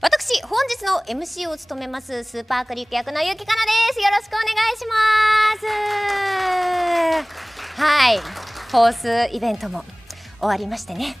私本日の MC を務めますスーパークリック役のゆきかなです。よろしくお願いします。はい。フォースイベントも終わりましてね。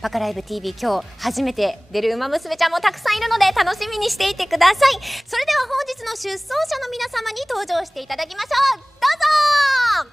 パカライブ TV 今日初めて出る馬娘ちゃんもたくさんいるので楽しみにしていてください。それでは本日の出走者の皆様に登場していただきましょう。どうぞ。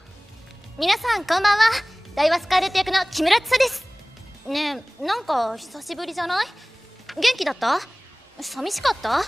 皆さんこんばんは。大和スカーレット役の木村千沙です。ねえなんか久しぶりじゃない？元気だった？寂しかった？ま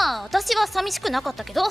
あ私は寂しくなかったけど。よ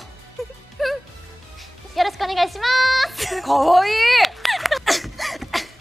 ろしくお願いします。かわいい。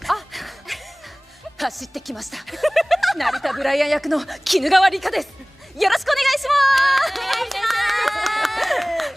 あ走ってきました。成田ブライアン役の絹川理香です。よろしくお願いし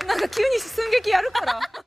ます。なんか急に寸劇やるから